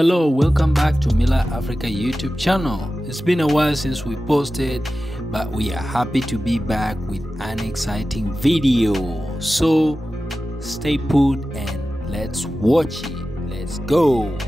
Hello, welcome back to Mila Africa YouTube channel. It's been a while since we posted, but we are happy to be back with an exciting video. So stay put and let's watch it. Let's go.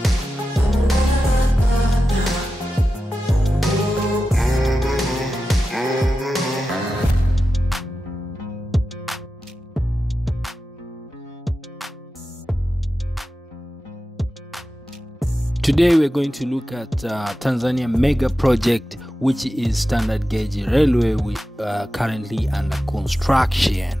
Today we're going to look at uh, Tanzania mega project which is standard gauge railway with, uh, currently under construction.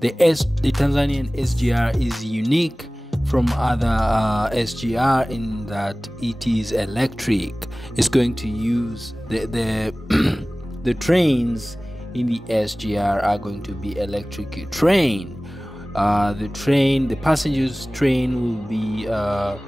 The, S, the Tanzanian SGR is unique from other uh, SGR in that it is electric. It's going to use the the, the trains in the SGR are going to be electric train. Uh, the train, the passengers train will be uh,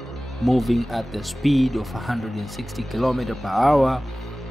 moving at the speed of 160 km per hour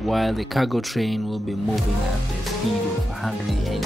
while the cargo train will be moving at the speed of 120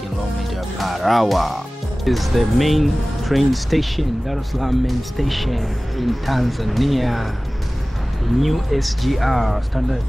km per hour. This is the main train station, Dar es Salaam main station in Tanzania. The new SGR, standard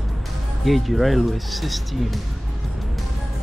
gauge railway system,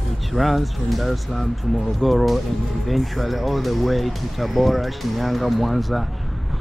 which runs from Dar es Salaam to Morogoro and eventually all the way to Tabora, Shinyanga, Mwanza,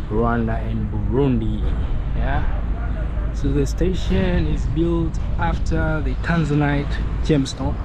Rwanda and Burundi. Yeah. So the station is built after the Tanzanite gemstone.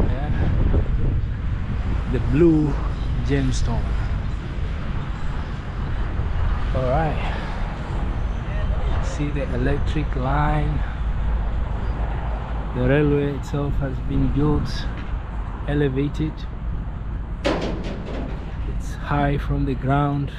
Yeah. The blue gemstone. All right. See the electric line. The railway itself has been built, elevated. It's high from the ground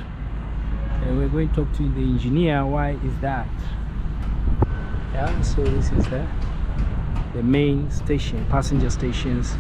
and we're going to talk to the engineer why is that? Yeah so this is the the main station passenger stations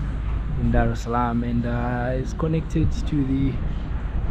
in Dar es Salaam and uh, it's connected to the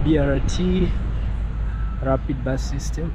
BRT rapid bus system.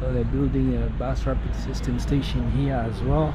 So they're building a bus rapid system station here as well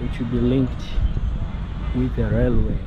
which will be linked with the railway.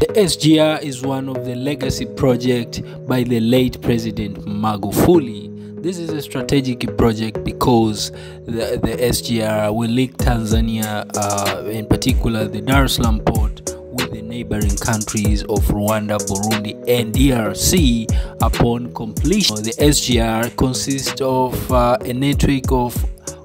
The SGR is one of the legacy project by the late President Magufuli. This is a strategic project because the, the SGR will link Tanzania, uh, in particular the Dar es Salaam port, with the neighboring countries of Rwanda, Burundi, and DRC upon completion. The SGR consists of uh, a network of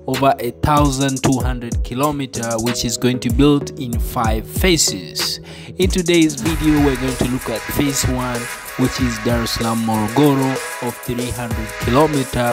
over a thousand two hundred kilometer which is going to build in five phases in today's video we're going to look at phase one which is dar es salaam morogoro of 300 kilometer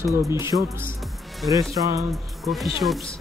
okay so there'll be shops restaurants coffee shops.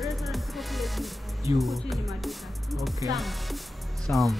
You okay, okay. some.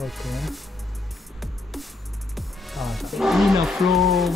Okay. Uh, ina floor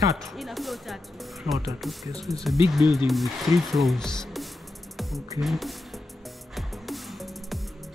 tatu ina floor tatu floor tatu okay so it's a big building with three floors. Okay.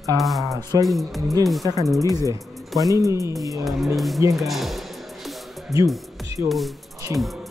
Ah swali lingine nitaka niulize. Kwa nini mmeijenga uh, juu sio chini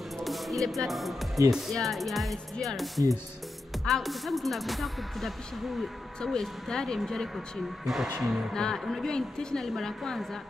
ile platform. Yes. Ya ya SGR yes. Ah, kwa sababu tunataka kutapisha huu kwa sababu tayari MGR iko chini. Iko chini okay. na unajua intentionally mara ya kwanza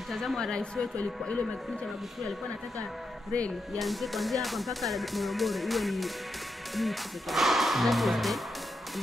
mtazamo wa rais wetu alikuwa ile kipindi cha Magufuli alikuwa anataka reli yaanzie kuanzia hapa mpaka Morogoro iwe ni ni pekee. Yake.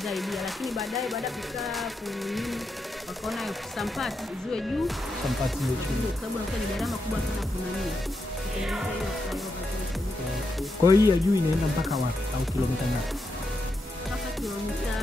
Zaidi, lakini baadaye baada ya kukaa kunini wakaona some parts ziwe juu some ziwe chini. kwa sababu inakuwa ni gharama kubwa sana kunania. Kwa hiyo hii ya juu inaenda mpaka wapi au kilomita ngapi? mpaka kilomita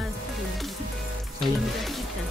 kilomita sita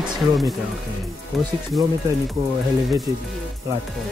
6 kilomita. Okay. Kwa hiyo 6 kilomita niko elevated platform.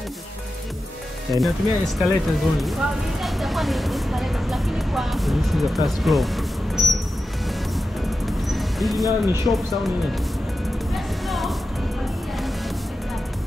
Natumia escalators only. Kwa hiyo itakuwa ni escalators, lakini kwa This is the first floor. Hizi nayo ni shops au ni nini?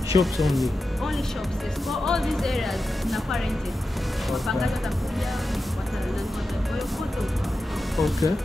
Shops only. only shops yes. For all these areas zinakuwa rented. Wapangaji watakuja watanani wata- kwa hiyo kote. Okay.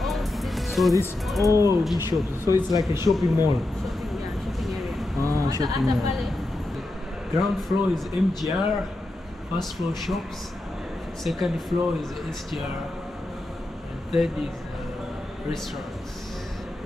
So this all these shops. So it's like a shopping mall. shopping yeah, shopping area. Ah, Hata- shopping hata mall. Ground floor is MGR, first floor shops, second floor is SGR, and third is uh, restaurants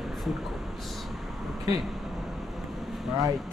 and food courts. Okay. Right.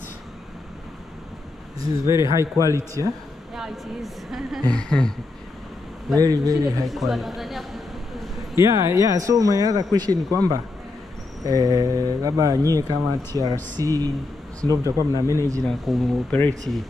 This is very high quality, yeah? yeah, it is. Very, very high quality. Yeah, yeah. So my other question ni kwamba eh, labda nyie kama TRC sindo mtakuwa mna manage na kuoperate mm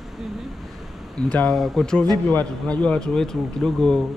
-hmm. mta control vipi watu? Tunajua watu wetu kidogo,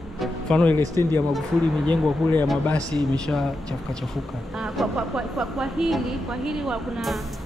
mfano ile stendi ya Magufuli imejengwa kule ya mabasi imeshachafuka chafuka. Ah, kwa, kwa, kwa, kwa, kwa hili kwa hili wa, kuna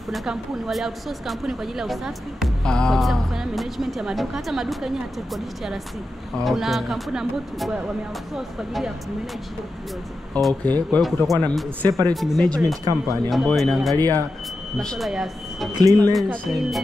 kuna kampuni wale outsource kampuni kwa ajili ya usafi kwa ajili ya Ah, kufanya management ya maduka. Hata maduka yenyewe hatukodishi TRC. Ah, Kuna okay. kampuni ambayo wame outsource kwa ajili ya kumanage hiyo yote. okay. Kwa hiyo kutakuwa na separate management company ambayo inaangalia Masuala ya Cleanliness and-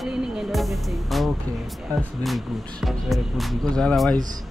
cleaning, and everything. Okay, that's very good. That's Very good because otherwise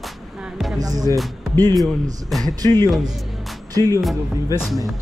this is a billions, trillions, trillions of investment.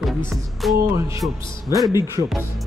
So this is all shops, very big shops.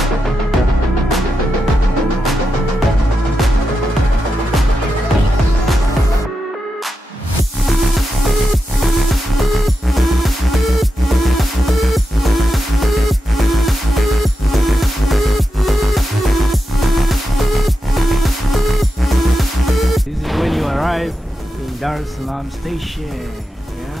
Salaam station. Yeah.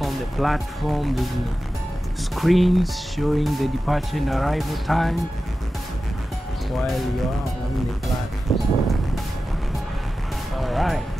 On the platform, with the screens showing the departure and arrival time while you are on the platform. All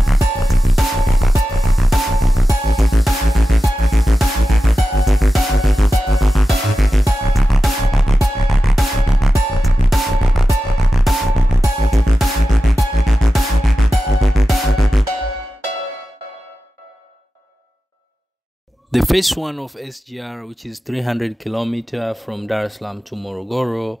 The phase one of SGR, which is 300 kilometer from Dar es Salaam to Morogoro,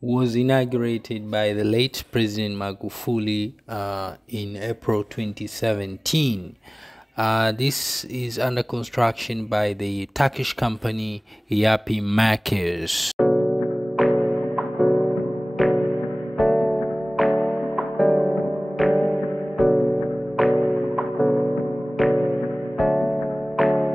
was inaugurated by the late President Magufuli uh, in April 2017. Uh, this is under construction by the Turkish company Yapi Merkezi.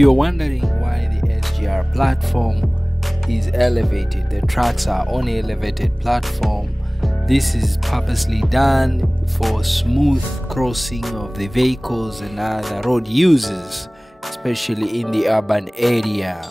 You're wondering why the SGR platform is elevated, the tracks are on an elevated platform. This is purposely done for smooth crossing of the vehicles and other road users, especially in the urban area.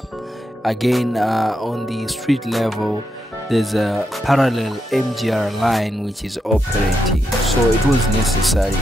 Again, uh, on the street level, there's a parallel MGR line which is operating, so it was necessary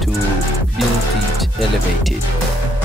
to build it elevated.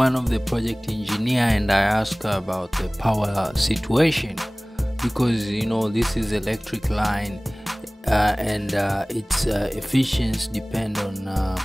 One of the project engineer and I asked her about the power situation because you know this is electric line uh, and uh, its uh, efficiency depend on uh,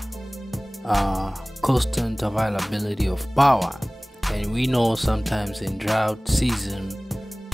uh, constant availability of power. And we know sometimes in drought season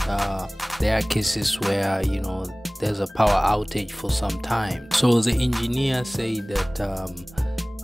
uh, there are cases where you know there's a power outage for some time. So the engineer said that um,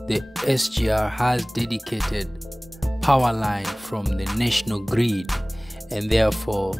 the SGR has dedicated power line from the national grid. And therefore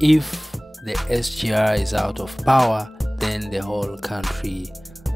if the SGR is out of power then the whole country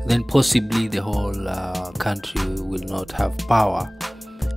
then possibly the whole uh, country will not have power.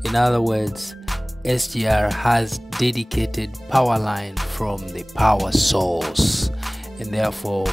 In other words SGR has dedicated power line from the power source. And therefore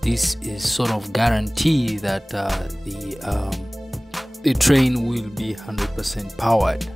this is sort of guarantee that uh, the um, the train will be 100% powered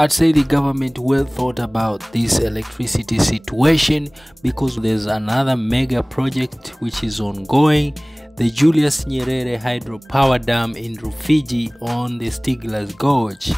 I'd say the government well thought about this electricity situation because there's another mega project which is ongoing the Julius Nyerere hydropower dam in Rufiji on the Stigler's Gorge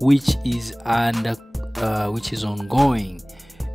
which is under uh, which is ongoing.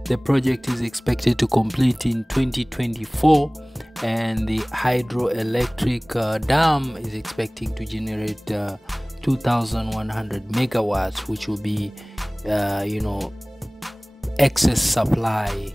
The project is expected to complete in 2024 and the hydroelectric uh, dam is expecting to generate uh, 2100 megawatts which will be uh, you know excess supply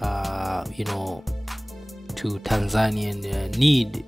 uh, you know to tanzanian uh, need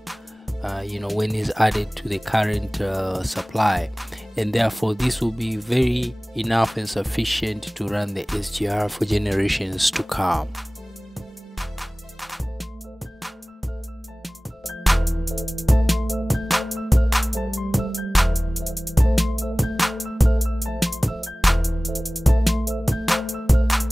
uh, you know when is added to the current uh, supply. And therefore this will be very enough and sufficient to run the sgr for generations to come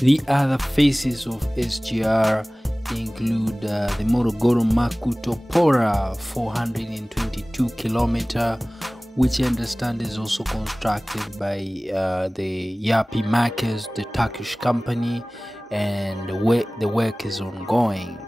The other phases of SGR include uh, the Morogoro Makutopora 422 kilometer, which I understand is also constructed by uh, the Yapi Merkezi, the Turkish company, and the work is ongoing.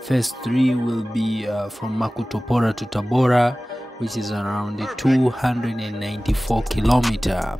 Phase 3 will be uh, from Makutopora to Tabora, which is around 294 kilometer.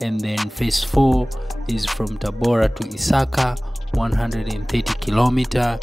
And then phase 4 is from Tabora to Isaka 130 kilometer.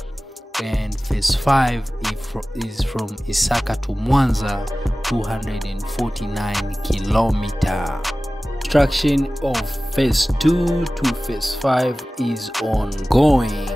And phase 5 is from Isaka to Mwanza 249 kilometer. Construction of phase 2 to phase 5 is ongoing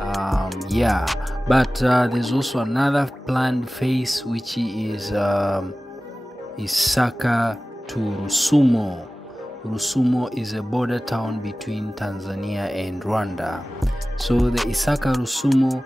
um, yeah but uh, there's also another planned phase which is um, Isaka to Rusumo Rusumo is a border town between Tanzania and Rwanda. So the Isaka Rusumo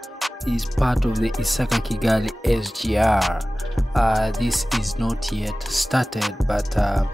is part of the Isaka Kigali SGR. Uh, this is not yet started, but uh,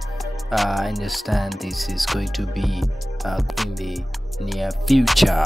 uh, I understand this is going to be uh, in the near future.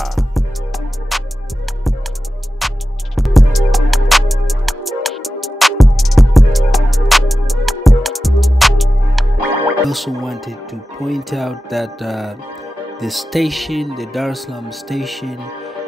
I also wanted to point out that uh, the station, the Dar es Salaam station,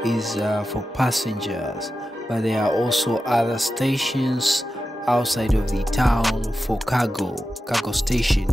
is uh, for passengers, but there are also other stations outside of the town for cargo, cargo station,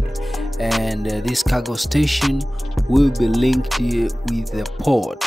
and uh, this cargo station will be linked with the port.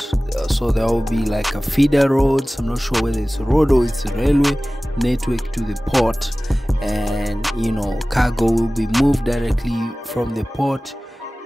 So there will be like a feeder roads. I'm not sure whether it's a road or it's a railway network to the port, and you know cargo will be moved directly from the port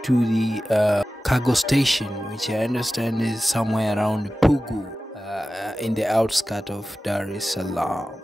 to the uh, cargo station, which I understand is somewhere around Pugu, uh, in the outskirts of Dar es Salaam.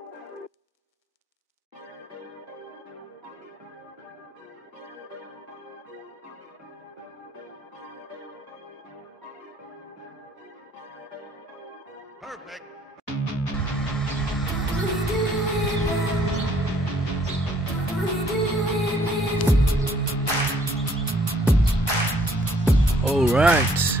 Right.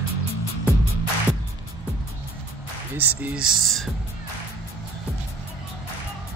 This is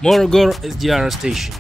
Morogoro SGR station.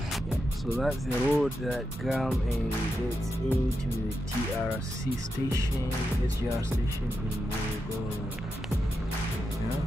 So that's the road that comes and gets into the TRC station, SGR station in Morogoro. Yeah.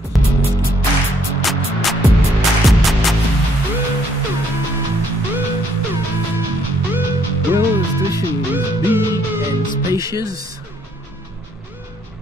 Well, the station is big and spacious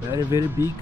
very very big.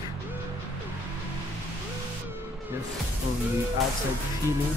Just from the outside feeling.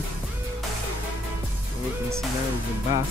You can see that is the bus.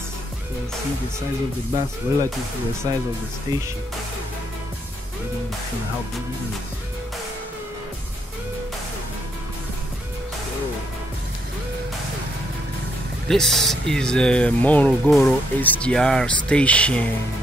You can see the size of the bus relative to the size of the station. You can feel how big it is. So this is a Morogoro SGR station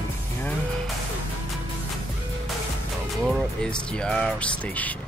SGR station.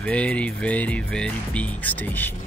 Very, very, very big station.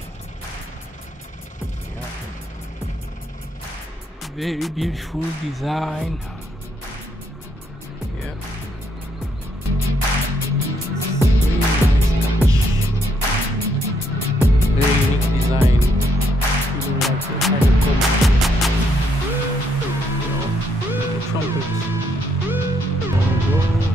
Very beautiful design.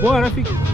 Bora, fica.